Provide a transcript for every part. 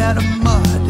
out of mud.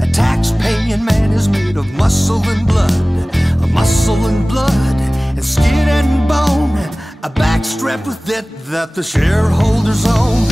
A tax-paying man is made of muscle and blood, a muscle and blood, and skin and bone. A back strapped with debt that the shareholders own.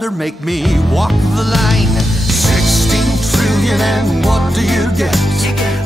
Shareholder make me walk the line. 16 trillion, and what do you get?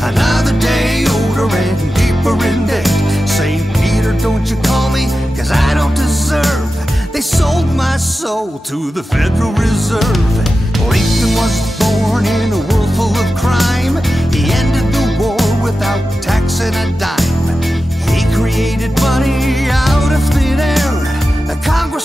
Another day older and deeper in debt. St. Peter, don't you call me, cause I don't deserve. They sold my soul to the Federal Reserve.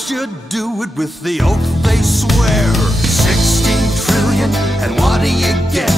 Should do it with the oath they swear. 16 trillion, and what do you get?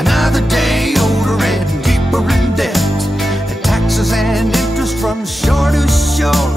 Another day older and deeper in debt. Taxes and interest from shore to shore.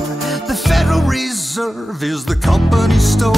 The Federal Reserve is the company store.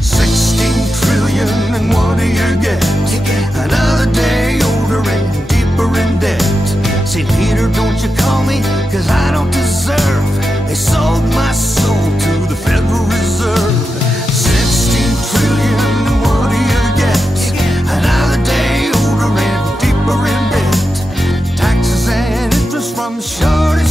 16 trillion, and what do you get?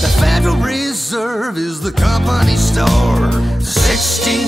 The Federal Reserve is the company store. 16 trillion and